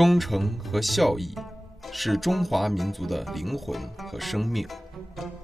忠诚和孝义是中华民族的灵魂和生命，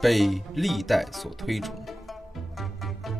被历代所推崇。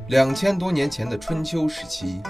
两千多年前的春秋时期，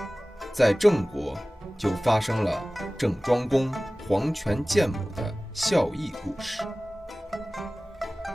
在郑国就发生了郑庄公黄泉见母的孝义故事。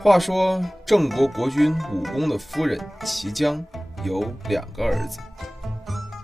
话说郑国国君武公的夫人齐姜有两个儿子，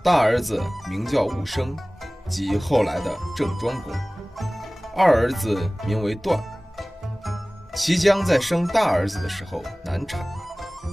大儿子名叫武生，即后来的郑庄公。二儿子名为段。齐姜在生大儿子的时候难产，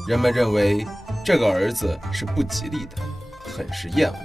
人们认为这个儿子是不吉利的，很是厌恶。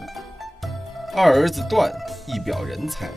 二儿子段一表人才，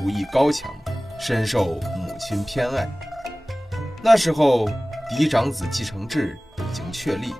武艺高强，深受母亲偏爱。那时候嫡长子继承制已经确立，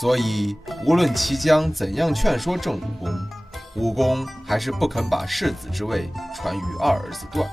所以无论齐姜怎样劝说郑武公，武公还是不肯把世子之位传于二儿子段。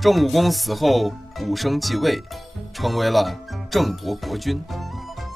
郑武公死后，武生继位，成为了郑国国君。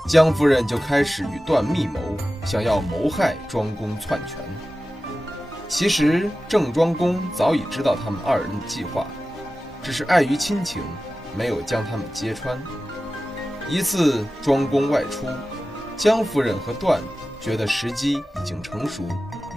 姜夫人就开始与段密谋，想要谋害庄公篡权。其实郑庄公早已知道他们二人的计划，只是碍于亲情，没有将他们揭穿。一次庄公外出，姜夫人和段觉得时机已经成熟，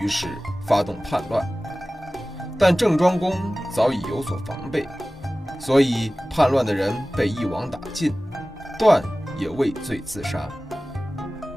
于是发动叛乱。但郑庄公早已有所防备，所以叛乱的人被一网打尽，段也畏罪自杀。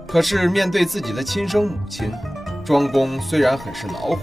可是面对自己的亲生母亲，庄公虽然很是恼火，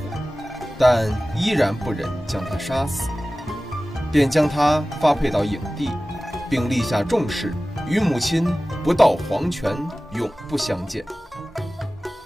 但依然不忍将他杀死，便将他发配到影帝，并立下重誓，与母亲不到黄泉永不相见。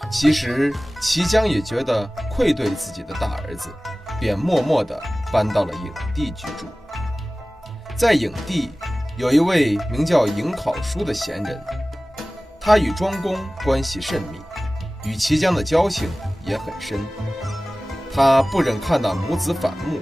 其实齐姜也觉得愧对自己的大儿子。便默默地搬到了影帝居住。在影帝有一位名叫颍考叔的贤人，他与庄公关系甚密，与齐姜的交情也很深。他不忍看到母子反目，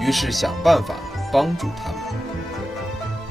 于是想办法帮助他们。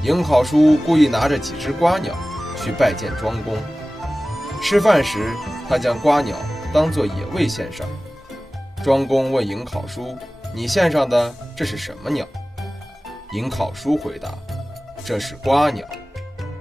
颍考叔故意拿着几只瓜鸟去拜见庄公，吃饭时他将瓜鸟当作野味献上。庄公问颍考叔：“你献上的这是什么鸟？”颍考叔回答：“这是瓜鸟。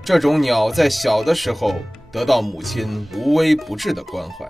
这种鸟在小的时候得到母亲无微不至的关怀，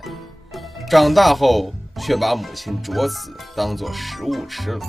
长大后却把母亲啄死当做食物吃了。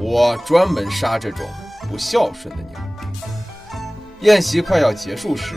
我专门杀这种不孝顺的鸟。”宴席快要结束时，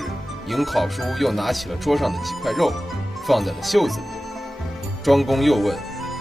颍考叔又拿起了桌上的几块肉，放在了袖子里。庄公又问。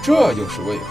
这又是为何？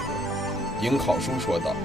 颍考叔说道：“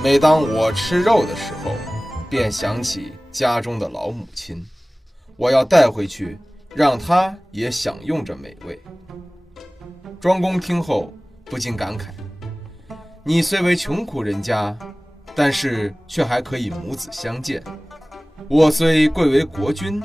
每当我吃肉的时候，便想起家中的老母亲，我要带回去，让她也享用着美味。”庄公听后不禁感慨：“你虽为穷苦人家，但是却还可以母子相见；我虽贵为国君，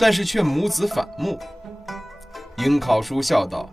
但是却母子反目。”颍考叔笑道。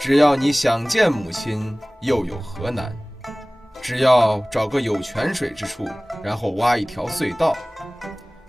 只要你想见母亲，又有何难？只要找个有泉水之处，然后挖一条隧道，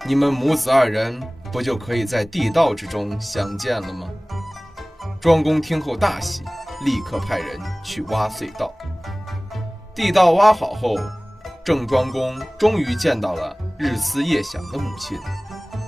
你们母子二人不就可以在地道之中相见了吗？庄公听后大喜，立刻派人去挖隧道。地道挖好后，郑庄公终于见到了日思夜想的母亲，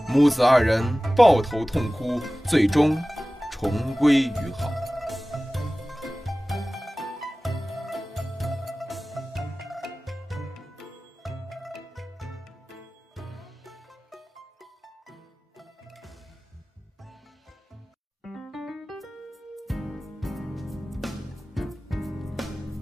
母子二人抱头痛哭，最终重归于好。